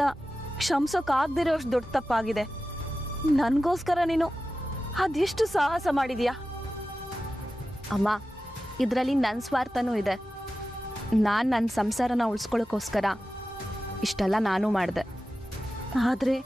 ಕ್ಷಮಿಸೋಕಾಗ್ದಿರೋ ಅಷ್ಟು ದೊಡ್ಡ ತಪ್ಪಾಗಿದೆ. ನನಗೋಸ್ಕರ ನೀನು ಅದೆಷ್ಟು ಸಾಹಸ ಮಾಡಿದೀಯಾ? ಅಮ್ಮ ಇದರಲ್ಲಿ ನನ್ನ ಸ್ವಾರ್ಥನೂ ಇದೆ. ನಾನು ನನ್ನ ಸಂಸಾರನ ಉಳಿಸ್ಕೊಳ್ಳೋಕ್ಕೋಸ್ಕರ ಇಷ್ಟೆಲ್ಲ ನಾನು ಮಾಡಿದೆ. ಆದರೆ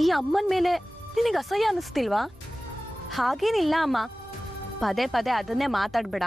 ಈ ಅಮ್ಮನ ಮೇಲೆ ನಿನಗೆ ಅಸಹ್ಯ ಅನ್ನಿಸ್ತಿಲ್ವಾ ಹಾಗೇನಿಲ್ಲ ಅಮ್ಮ. ಪದೇ ಪದೇ ಅದನ್ನೇ ಮಾತಾಡ್ಬೇಡ.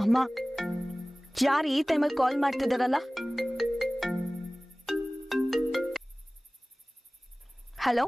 ಅಮ್ಮ ಯಾರು ಈ ಟೈಮಲ್ಲಿ ಕಾಲ್ ಮಾಡ್ತಿದ್ದಾರಲ್ಲ ಹಲೋ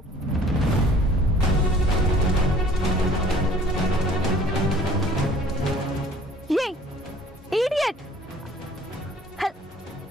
ಇಡಿಯಟ್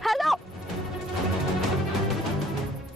ಹಲೋ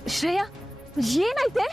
ಶ್ರೇಯಾ ಏನೈತೆ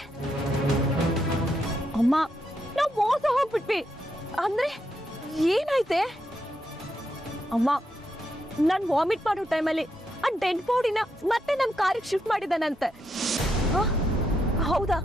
ಅಮ್ಮ, ನಾವು ಮೋಸ ಹೋಗ್ಬಿಟ್ವಿ. ಅಂದ್ರೆ ಏನೈತೆ ಅಮ್ಮ ನಾನು ವಾಮಿಟ್ ಮಾಡೋ ಟೈಮಲ್ಲಿ ಆ ಡೆಡ್ ಬಾಡಿನ ಮತ್ತೆ ನಮ್ಮ ಕಾರಿಗೆ ಶಿಫ್ಟ್ ಮಾಡಿದ್ದಾನಂತೆ ಆ? ಹೌದಾ?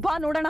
ಬಾ ನೋಡೋಣ.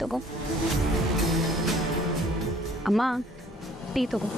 ತಗೋ. ಅಮ್ಮ ಟೀ ತಗೋ.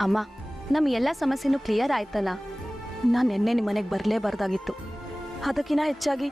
ಅಮ್ಮ ನಮ್ಮ ಎಲ್ಲ ಸಮಸ್ಯೆನೂ ಕ್ಲಿಯರ್ ಆಯ್ತಲ್ಲ? ನಾನು ನಿನ್ನೆ ನಿಮ್ಮ ಮನೆಗೆ ಬರಲೇಬಾರ್ದಾಗಿತ್ತು ಅದಕ್ಕಿಂತ ಹೆಚ್ಚಾಗಿ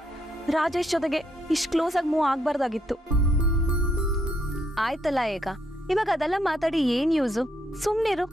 ರಾಜೇಶ್ ಜೊತೆಗೆ ಇಷ್ಟು ಕ್ಲೋಸ್ ಆಗಿ ಮೂವ್ ಆಗಬಾರ್ದಾಗಿತ್ತು. ಆಯ್ತಲ್ಲ ಈಗ. ಇವಾಗ ಅದೆಲ್ಲ ಮಾತಾಡಿ ಏನ್ ಯೂಸು ಸುಮ್ಮನಿರು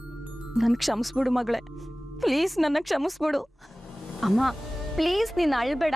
ನನ್ಗೆ ಕ್ಷಮಿಸ್ಬಿಡು ಮಗಳೇ. ಪ್ಲೀಸ್ ನನ್ನ ಕ್ಷಮಿಸ್ಬಿಡು. ಅಮ್ಮ ಪ್ಲೀಸ್ ನೀನು ಅಳ್ಬೇಡ.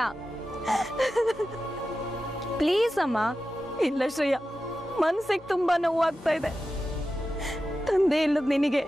ಪ್ಲೀಸ್ ಅಮ್ಮ. ಇಲ್ಲ ಶ್ರೇಯ ಮನ್ಸಿಗೆ ತುಂಬಾ ನೋವಾಗ್ತಾ ಇದೆ. ತಂದೆ ಇಲ್ಲದ ನಿನಗೆ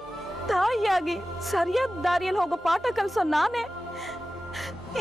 ತಾಯಿಯಾಗಿ ಸರಿಯಾದ ದಾರಿಯಲ್ಲಿ ಹೋಗೋ ಪಾಠ ಕಲಿಸೋ ನಾನೇ.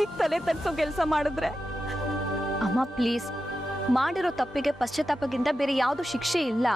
ಈಗ ತಲೆ ತಗ್ಸೋ ಕೆಲಸ ಮಾಡಿದ್ರೆ. ಅಮ್ಮ ಪ್ಲೀಸ್ ಮಾಡಿರೋ ತಪ್ಪಿಗೆ ಪಶ್ಚಾತ್ತಾಪಕ್ಕಿಂತ ಬೇರೆ ಯಾವುದು ಶಿಕ್ಷೆ ಇಲ್ಲ.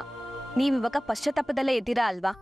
ನೀವಿವಾಗ ಇವಾಗ ಪಶ್ಚಾತ್ತಾಪದಲ್ಲೇ ಇದ್ದೀರಾ ಅಲ್ವಾ?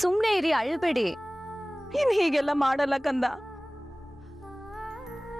ಸುಮ್ಮನೆ ಇರಿ ಅಳ್ಬೇಡಿ. ಇನ್ ಹೀಗೆಲ್ಲ ಮಾಡಲ್ಲ ಕಂದ.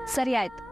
ಸರಿ ಆಯ್ತು.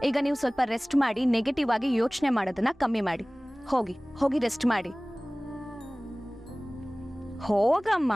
ಈಗ ನೀವು ಸ್ವಲ್ಪ ರೆಸ್ಟ್ ಮಾಡಿ ನೆಗೆಟಿವ್ ಆಗಿ ಯೋಚನೆ ಮಾಡೋದನ್ನ ಕಮ್ಮಿ ಮಾಡಿ. ಹೋಗಿ ಹೋಗಿ ರೆಸ್ಟ್ ಮಾಡಿ. ಹೋಗಮ್ಮ.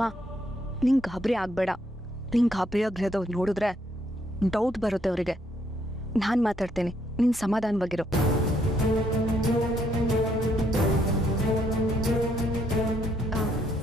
ಅಮ್ಮ ನಿಂಗೆ ಗಾಬರಿ ಆಗಬೇಡ. ನಿಂಗೆ ಗಾಬರಿ ಆಗಿರೋದು ನೋಡಿದ್ರೆ ಡೌಟ್ ಬರುತ್ತೆ ಅವರಿಗೆ. ನಾನು ಮಾತಾಡ್ತೇನೆ ನೀನು ಸಮಾಧಾನವಾಗಿರು.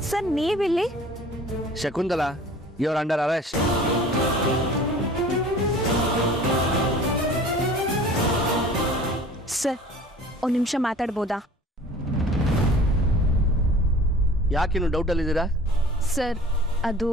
ಸರ್ ನೀವಿಲ್ಲಿ? Shakuntala you're under arrest sir ಒಂದು ನಿಮಿಷ ಮಾತಾಡ್ಬೋದಾ? ಯಾಕಿನ್ನು ಡೌಟಲ್ಲಿದ್ದೀರಾ ಸರ್ ಅದು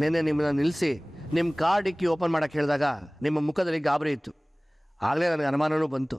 ನಿನ್ನೆ ನಿಮ್ಮನ್ನ ನಿಲ್ಲಿಸಿ ನಿಮ್ಮ ಕಾರ್ ಡಿಕ್ಕಿ ಓಪನ್ ಮಾಡಕ್ಕೆ ಹೇಳಿದಾಗ ನಿಮ್ಮ ಮುಖದಲ್ಲಿ ಗಾಬರಿ ಇತ್ತು. ಆಗಲೇ ನನಗೆ ಅನುಮಾನನೂ ಬಂತು.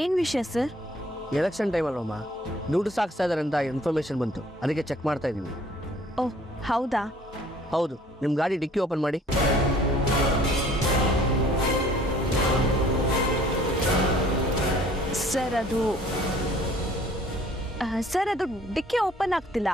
ಏನು ವಿಷಯ ಸರ್? ಎಲೆಕ್ಷನ್ ಟೈಮ್ ಅಲ್ವಮ್ಮ ದುಡ್ಡು ಸಾಗಿಸ್ತಾ ಇದ್ದಾರೆ ಅಂತ ಇನ್ಫಾರ್ಮೇಷನ್ ಬಂತು. ಅದಕ್ಕೆ ಚೆಕ್ ಮಾಡ್ತಾ ಇದ್ದೀವಿ ಓಹ್ ಹೌದಾ? ಹೌದು ನಿಮ್ಮ ಗಾಡಿ ಡಿಕ್ಕಿ ಓಪನ್ ಮಾಡಿ. ಸರ್ ಅದು ಆ, ಸರ್ ಅದು ಡಿಕ್ಕಿ ಓಪನ್ ಆಗ್ತಿಲ್ಲ.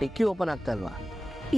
ಡಿಕ್ಕಿ ಓಪನ್ ಆಗ್ತಾ ಇಲ್ವಾ?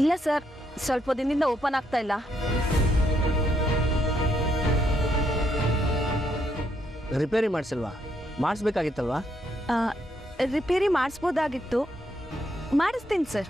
ಇಲ್ಲ ಸರ್ ಸ್ವಲ್ಪ ದಿನದಿಂದ ಓಪನ್ ಆಗ್ತಾ ಇಲ್ಲ. ರಿಪೇರಿ ಮಾಡಿಸಿಲ್ವಾ? ಮಾಡಿಸ್ಬೇಕಾಗಿತ್ತಲ್ವಾ? ಆ, ರಿಪೇರಿ ಮಾಡಿಸ್ಬೋದಾಗಿತ್ತು. ಮಾಡಿಸ್ತೀನಿ ಸರ್.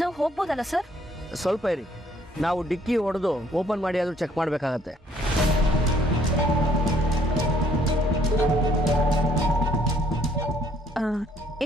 ನಾವು ಹೋಗ್ಬೋದಲ್ಲ ಸರ್ ಸ್ವಲ್ಪ ಇರಿ. ನಾವು ಡಿಕ್ಕಿ ಹೊಡೆದು ಓಪನ್ ಮಾಡಿ ಆದರೂ ಚೆಕ್ ಮಾಡಬೇಕಾಗತ್ತೆ.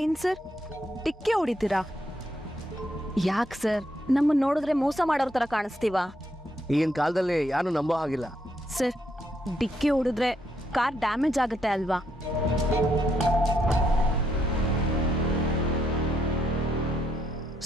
ಏನು ಸರ್ ಡಿಕ್ಕಿ ಹೊಡಿತೀರಾ? ಯಾಕೆ ಸರ್ ನಮ್ಮನ್ನು ನೋಡಿದ್ರೆ ಮೋಸ ಮಾಡೋರ ಥರ ಕಾಣಿಸ್ತೀವಾ? ಈಗಿನ ಕಾಲದಲ್ಲಿ ಯಾರು ನಂಬೋ ಹಾಗಿಲ್ಲ. ಸರ್ ಡಿಕ್ಕಿ ಹೊಡಿದ್ರೆ ಕಾರ್ ಡ್ಯಾಮೇಜ್ ಆಗುತ್ತೆ ಅಲ್ವಾ?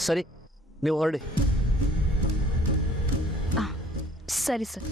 ಸರಿ ನೀವು ಹೊರಡಿ. ಸರಿ ಸರ್.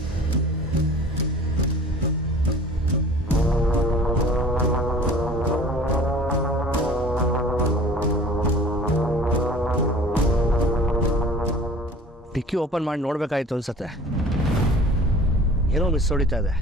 ಡಿಕ್ಕಿ ಓಪನ್ ಮಾಡಿ ನೋಡಬೇಕಾಯ್ತು ಅನ್ಸತ್ತೆ. ಏನೋ ಮಿಸ್ ಹೊಡಿತಾ ಇದೆ.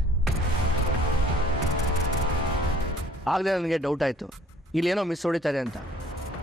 ಆಗಲೇ ನನಗೆ ಡೌಟ್ ಆಯಿತು. ಇಲ್ಲೇನೋ ಮಿಸ್ ಹೊಡಿತಾ ಇದೆ ಅಂತ.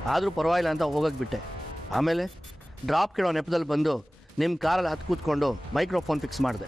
ಆದರೂ ಪರವಾಗಿಲ್ಲ ಅಂತ ಹೋಗಕ್ಕೆ ಬಿಟ್ಟೆ. ಆಮೇಲೆ? ಡ್ರಾಪ್ ಕೇಳೋ ನೆಪದಲ್ಲಿ ಬಂದು ನಿಮ್ಮ ಕಾರಲ್ಲಿ ಹತ್ತು ಕೂತ್ಕೊಂಡು ಮೈಕ್ರೋಫೋನ್ ಫಿಕ್ಸ್ ಮಾಡಿದೆ.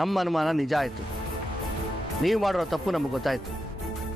ನಮ್ಮ ಅನುಮಾನ ನಿಜ ಆಯಿತು. ನೀವು ಮಾಡಿರೋ ತಪ್ಪು ನಮಗೆ ಗೊತ್ತಾಯಿತು.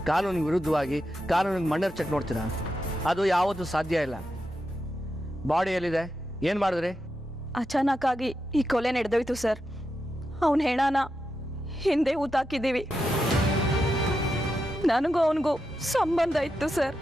ಕಾನೂನಿಗೆ ವಿರುದ್ಧವಾಗಿ ಕಾನೂನಿಗೆ ಮಣ್ಣರ್ ಚೆಕ್ ನೋಡ್ತೀರಾ? ಅದು ಯಾವತ್ತೂ ಸಾಧ್ಯ ಇಲ್ಲ. ಬಾಡಿ ಎಲ್ಲಿದೆ? ಏನು ಮಾಡಿದ್ರಿ? ಆಗಿ ಈ ಕೊಲೆ ನಡೆದೋಯ್ತು ಸರ್. ಅವನ ಹೆಣನ ಹಿಂದೆ ಊತಾಕಿದ್ದೀವಿ. ನನಗೂ ಅವನಿಗೂ ಸಂಬಂಧ ಇತ್ತು ಸರ್.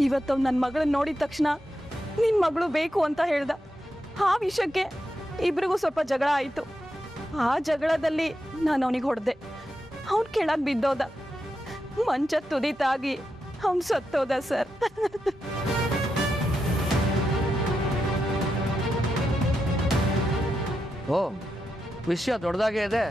ಇವತ್ತು ನನ್ನ ಮಗಳನ್ನ ನೋಡಿದ ತಕ್ಷಣ ನಿನ್ನ ಮಗಳು ಬೇಕು ಅಂತ ಹೇಳ್ದ. ಆ ವಿಷಯಕ್ಕೆ ಇಬ್ರಿಗೂ ಸ್ವಲ್ಪ ಜಗಳ ಆಯಿತು. ಆ ಜಗಳದಲ್ಲಿ ನಾನು ಅವನಿಗೆ ಹೊಡೆದೆ. ಅವನು ಕೆಳಗೆ ಬಿದ್ದೋದ. ಮಂಚ ತುದಿತಾಗಿ ಅವ್ನು ಸತ್ತೋದ ಸರ್. ಓ ವಿಷಯ ದೊಡ್ಡದಾಗೇ ಇದೆ.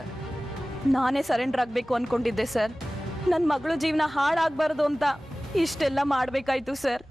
ನಾನೇ ಸರೆಂಡರ್ ಆಗಬೇಕು ಅನ್ಕೊಂಡಿದ್ದೆ ಸರ್. ನನ್ನ ಮಗಳು ಜೀವನ ಹಾಳಾಗಬಾರ್ದು ಅಂತ ಇಷ್ಟೆಲ್ಲ ಮಾಡಬೇಕಾಯ್ತು ಸರ್.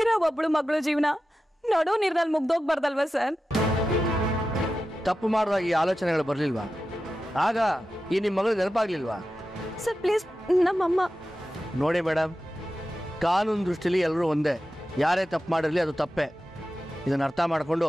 ಇರೋ ಒಬ್ಳು ಮಗಳು ಜೀವನ ನಡೋ ನೀರ್ನಲ್ಲಿ ಮುಗ್ದೋಗ್ಬಾರ್ದಲ್ವಾ ಸರ್? ತಪ್ಪು ಮಾಡಿದಾಗ ಈ ಆಲೋಚನೆಗಳು ಬರಲಿಲ್ವಾ? ಆಗ ಈ ನಿಮ್ಮ ಮಗಳು ನೆನಪಾಗ್ಲಿಲ್ವಾ? ಸರ್ ಪ್ಲೀಸ್ ನಮ್ಮಮ್ಮ. ನೋಡಿ ಮೇಡಮ್ ಕಾನೂನು ದೃಷ್ಟಿಲಿ ಎಲ್ಲರೂ ಒಂದೇ. ಯಾರೇ ತಪ್ಪು ಮಾಡಿರಲಿ ಅದು ತಪ್ಪೇ. ಇದನ್ನು ಅರ್ಥ ಮಾಡಿಕೊಂಡು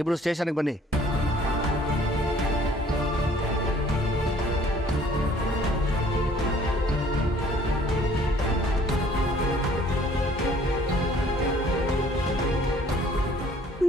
ಇಬ್ಬರು ಸ್ಟೇಷನ್ಗೆ ಬನ್ನಿ.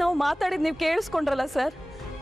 ನಾವು ಮಾತಾಡಿದ್ ನೀವು ಕೇಳಿಸ್ಕೊಂಡ್ರಲ್ಲ ಸರ್?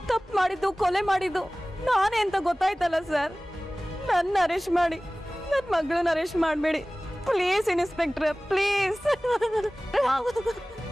ತಪ್ಪು ಮಾಡಿದ್ದು ಕೊಲೆ ಮಾಡಿದ್ದು ನಾನೇ ಅಂತ ಗೊತ್ತಾಯ್ತಲ್ಲ ಸರ್? ನನ್ನ ಅರೆಸ್ಟ್ ಮಾಡಿ ನನ್ನ ಮಗಳನ್ನ ಅರೆಸ್ಟ್ ಮಾಡಬೇಡಿ. ಪ್ಲೀಸ್ ಇನ್ಸ್ಪೆಕ್ಟರ್ ಪ್ಲೀಸ್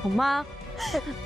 ಅಮ್ಮ.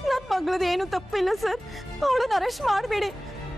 ನನ್ನ ಮಗಳದ್ದು ಏನು ತಪ್ಪಿಲ್ಲ ಸರ್ ಅವಳನ್ನ ಅರೆಸ್ಟ್ ಮಾಡಬೇಡಿ.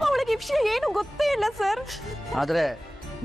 ಅವಳಿಗೆ ಈ ವಿಷಯ ಏನು ಗೊತ್ತೇ ಇಲ್ಲ ಸರ್ ಆದರೆ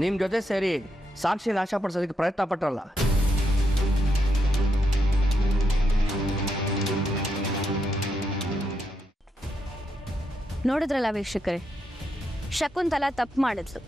ನಿಮ್ಮ ಜೊತೆ ಸೇರಿ ಸಾಕ್ಷಿ ನಾಶಪಡಿಸೋದಕ್ಕೆ ಪ್ರಯತ್ನ ಪಟ್ಟರಲ್ಲ ನೋಡಿದ್ರಲ್ಲ ವೀಕ್ಷಕರೇ ಶಕುಂತಲ ತಪ್ಪು ಮಾಡಿದ್ಲು.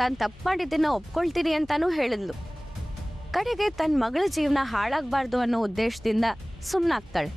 ತಾನು ತಪ್ಪು ಮಾಡಿದ್ದನ್ನ ಒಪ್ಕೊಳ್ತೀನಿ ಅಂತಾನೂ ಹೇಳಿದ್ಲು. ಕಡೆಗೆ ತನ್ನ ಮಗಳ ಜೀವನ ಹಾಳಾಗಬಾರ್ದು ಅನ್ನೋ ಉದ್ದೇಶದಿಂದ ಸುಮ್ಮನಾಗ್ತಾಳೆ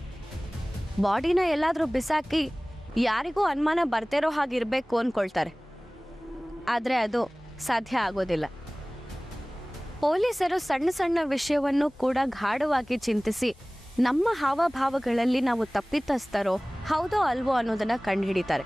ಬಾಡಿನ ಎಲ್ಲಾದರೂ ಬಿಸಾಕಿ ಯಾರಿಗೂ ಅನುಮಾನ ಬರ್ತಿರೋ ಹಾಗಿರಬೇಕು ಅಂದ್ಕೊಳ್ತಾರೆ ಆದರೆ ಅದು ಸಾಧ್ಯ ಆಗೋದಿಲ್ಲ. ಪೊಲೀಸರು ಸಣ್ಣ ಸಣ್ಣ ವಿಷಯವನ್ನು ಕೂಡ ಗಾಢವಾಗಿ ಚಿಂತಿಸಿ ನಮ್ಮ ಹಾವಭಾವಗಳಲ್ಲಿ ನಾವು ತಪ್ಪಿತಸ್ಥರೋ ಹೌದೋ ಅಲ್ವೋ ಅನ್ನೋದನ್ನು ಕಂಡುಹಿಡಿತಾರೆ.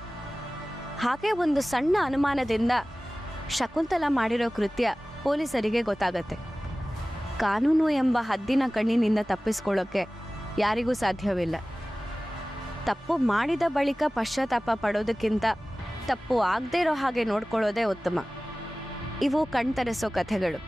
ಹಾಗೆ ಒಂದು ಸಣ್ಣ ಅನುಮಾನದಿಂದ ಶಕುಂತಲ ಮಾಡಿರೋ ಕೃತ್ಯ ಪೊಲೀಸರಿಗೆ ಗೊತ್ತಾಗತ್ತೆ. ಕಾನೂನು ಎಂಬ ಹದ್ದಿನ ಕಣ್ಣಿನಿಂದ ತಪ್ಪಿಸ್ಕೊಳ್ಳೋಕೆ ಯಾರಿಗೂ ಸಾಧ್ಯವಿಲ್ಲ. ತಪ್ಪು ಮಾಡಿದ ಬಳಿಕ ಪಶ್ಚಾತ್ತಾಪ ಪಡೋದಕ್ಕಿಂತ ತಪ್ಪು ಆಗದೇ ಇರೋ ಹಾಗೆ ನೋಡ್ಕೊಳ್ಳೋದೇ ಉತ್ತಮ. ಇವು ಕಣ್ತರಿಸೋ ಕಥೆಗಳು.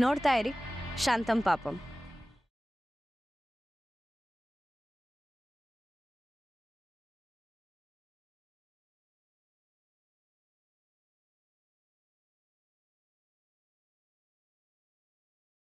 ನೋಡ್ತಾ ಇರಿ, ಶಾಂತಂ ಪಾಪಂ.